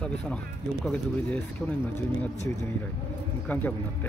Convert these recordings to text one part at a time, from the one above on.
久々の4ヶ月ぶりです。去年の12月中旬以来無観客になって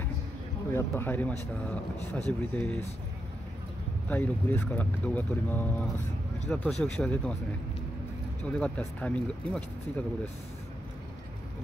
やっと入れました。久しぶりです。第6レースから動画撮ります。内田敏行氏が出てますね。ちょうどよかったです。タイミング。今着いたところです。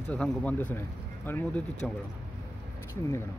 内田さん5番ですね。あれもう出ていっちゃうから来てくんねえかな？あ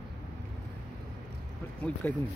れ？もう一回行くんね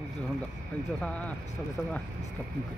ガーン内田さんだ内田さん久々だミスターピンク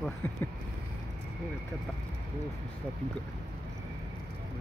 ほらおおやった。やった。おおミスターピンク内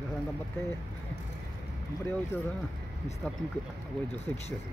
田さん頑張って頑張れよ内田さんミスターピンクこれ女性騎手ですね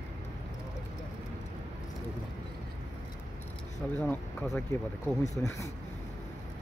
久々の川崎競馬で興奮しております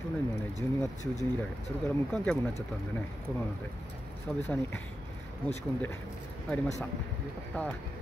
去年のね12月中旬以来それから無観客になっちゃった。んでねコロナで久々に申し込んで入りました。よかった。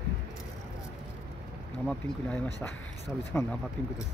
生ピンクに会いました。久々の生ピンクです。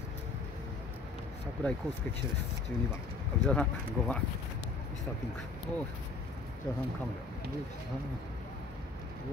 櫻井康介騎手です。12番。内田さん5番。ミスターピンク。おお内田さんカメラ。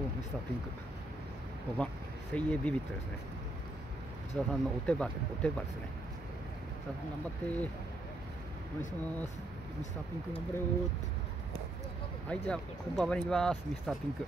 おおミスターピンク。5番。セイエビビットですね。内田さんのお手羽でお手羽ですね。内田さん頑張って。お願いします。ミスターピンク頑張れよはいじゃあ本番まで行きます。ミスターピンク。